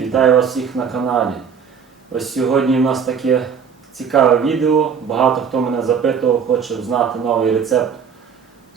Вітаю вас всіх на каналі. Ось сьогодні в нас таке цікаве відео. Багато хто мене запитував, хоче знати новий рецепт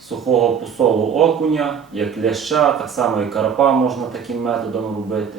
сухого посолу окуня, як ляща, так само і карапа можна таким методом робити.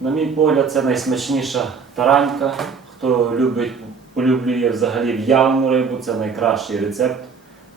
На мій погляд, це найсмачніша таранька. Хто любить, полюблює взагалі в'ялену рибу, це найкращий рецепт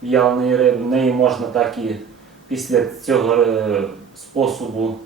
в'яленої риби. В неї можна так і після цього е, способу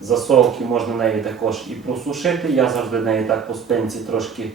засолки можна неї також і просушити. Я завжди неї так по спинці трошки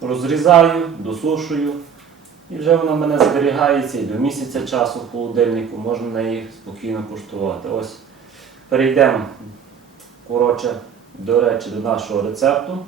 розрізаю, досушую. І вже вона в мене зберігається і до місяця часу в холодильнику можна неї спокійно куштувати. Ось перейдемо коротше, до речі, до нашого рецепту.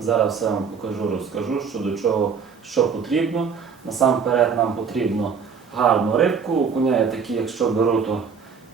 Зараз все вам покажу, розкажу, що до чого, що потрібно. Насамперед нам потрібно гарну рибку. Окуня я такі, якщо беру, то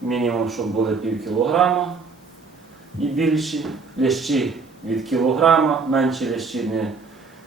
мінімум, щоб були пів кілограма і більші. Лящі від кілограма, менші лящі не,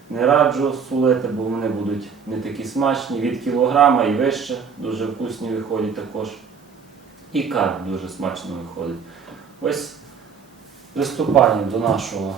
не раджу сулити, бо вони будуть не такі смачні. Від кілограма і вище дуже вкусні виходять також. І карп дуже смачно виходить. Ось приступаємо до нашого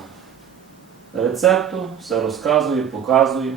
рецепту, все розказую, показую.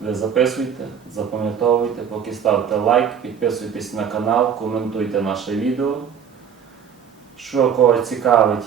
Ви записуйте, запам'ятовуйте, поки ставте лайк, підписуйтесь на канал, коментуйте наше відео. Що когось цікавить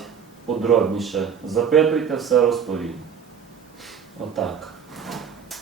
подробніше, запитуйте, все розповім. Отак.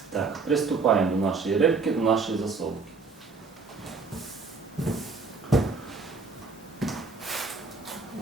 Так, приступаємо до нашої рибки, до нашої засолки.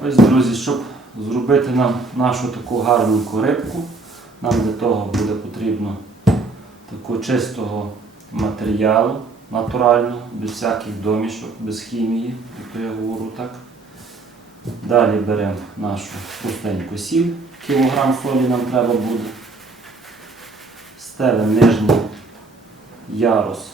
Ось, друзі, щоб зробити нам нашу таку гарненьку рибку, нам для того буде потрібно такого чистого матеріалу, натурального, без всяких домішок, без хімії, як то я говорю так. Далі беремо нашу пустеньку сіль, кілограм солі нам треба буде. Стелимо нижній ярус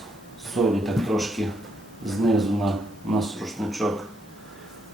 солі так трошки знизу на, на рушничок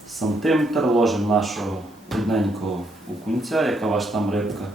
сантиметр, ложимо нашого одненького окунця, яка ваша там рибка,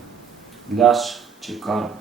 ляш чи карп,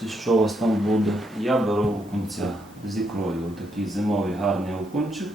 чи що у вас там буде. Я беру окунця з ікрою. Отакий зимовий гарний окунчик.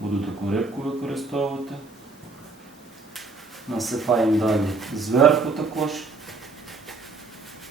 Буду таку рибку використовувати. Насипаємо далі зверху також.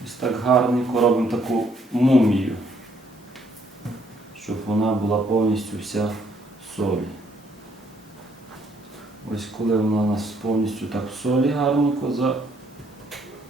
Ось так гарненько робимо таку мумію, щоб вона була повністю вся в солі. Ось коли вона у нас повністю так в солі гарненько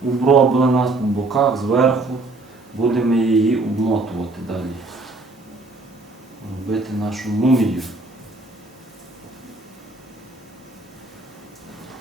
оброблена по боках, зверху, будемо її обмотувати далі. Робити нашу мумію.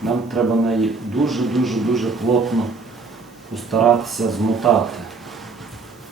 Нам треба неї дуже-дуже-дуже плотно постаратися змотати,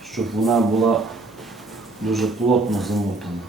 щоб вона була дуже плотно замотана.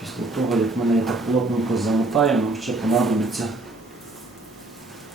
Після того, як ми неї так плотненько замотаємо, ще понадобиться,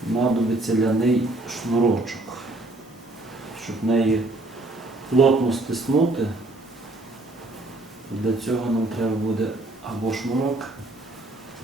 понадобиться ляний шнурочок, щоб неї плотно стиснути. Для цього нам треба буде або шнурок,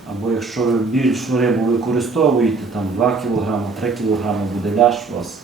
або якщо ви більшу рибу використовуєте, там 2 кг, 3 кг буде ляж у вас,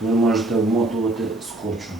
то ви можете обмотувати скотчем.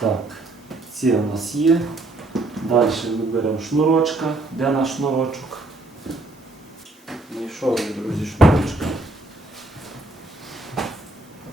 Так, ці у нас є. Далі ми беремо шнурочка. Де наш шнурочок? Знайшов друзі, шнурочка.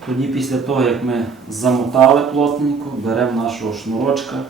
Тоді після того, як ми замотали плотненько, беремо нашого шнурочка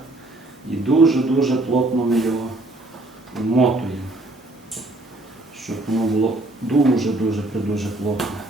і дуже-дуже плотно ми його вмотуємо, щоб воно було дуже-дуже дуже плотне.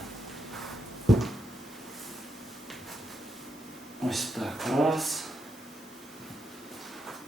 Ось так. Раз.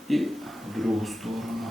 І в другу сторону.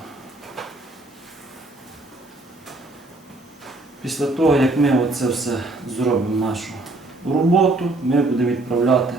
Після того, як ми оце все зробимо нашу роботу, ми будемо відправляти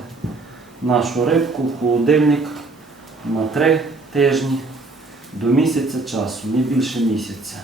нашу рибку в холодильник на три тижні до місяця часу, не більше місяця.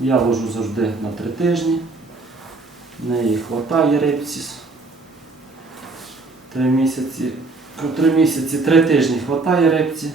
Я ложу завжди на три тижні. Неї вистачає рибці. Три місяці, три місяці, три тижні вистачає рибці,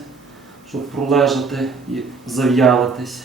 щоб пролежати і зав'ялитись.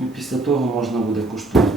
І після того можна буде куштувати.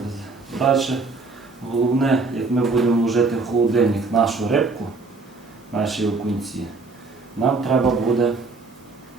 Далі головне, як ми будемо вложити в холодильник нашу рибку, наші окунці, нам треба буде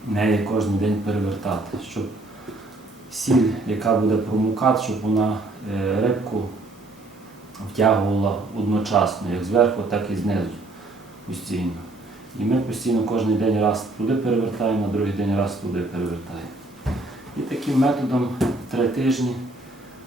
неї кожен день перевертати, щоб сіль, яка буде промукати, щоб вона е, рибку втягувала одночасно, як зверху, так і знизу постійно. І ми постійно кожен день раз туди перевертаємо, на другий день раз туди перевертаємо. І таким методом три тижні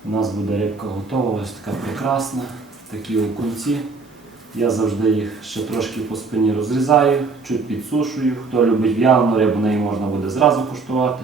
у нас буде рибка готова, ось така прекрасна, такі окунці. Я завжди їх ще трошки по спині розрізаю, чуть підсушую. Хто любить в'ялену рибу, неї можна буде зразу куштувати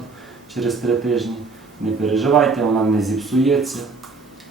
через три тижні. Не переживайте, вона не зіпсується.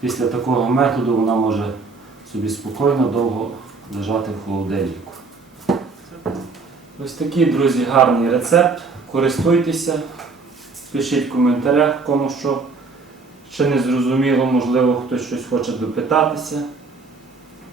Після такого методу вона може собі спокійно довго лежати в холодильнику. Ось такий, друзі, гарний рецепт. Користуйтеся, пишіть в коментарях, кому що ще не зрозуміло, можливо, хтось щось хоче допитатися.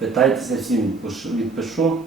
Питайтеся, всім відпишу-.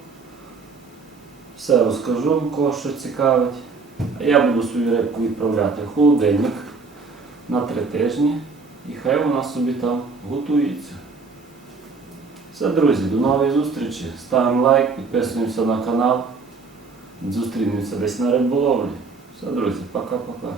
Все розкажу, кого що цікавить. А я буду свою рибку відправляти в холодильник на три тижні. І хай вона собі там готується. Все, друзі, до нової зустрічі. Ставимо лайк, підписуємося на канал. Зустрінемося десь на риболовлі. Все, друзі, пока-пока.